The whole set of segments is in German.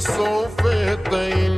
صوفيتين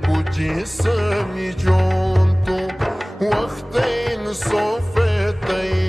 بوجسم جونتو وقتين صوفيتين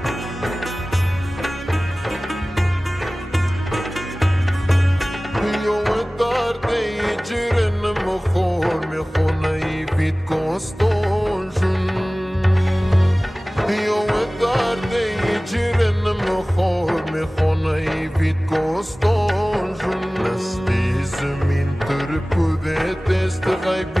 یوم درده جیرنم خور می‌خونه ای وید گستان جون. نستی زمین تر پوده تست غیبی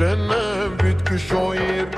لنا بدك شعير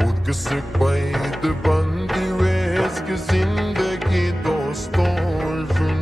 ورقصك بيد بندي واسك زندگی داستانشون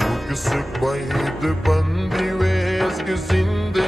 ورقصك بيد بندي واسك زندگی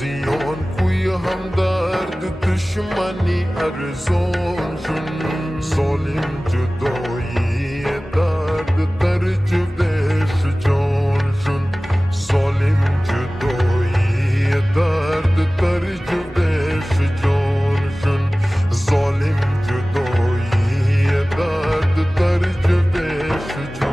Vision, wir haben da die Dushmani Arizon. Solim to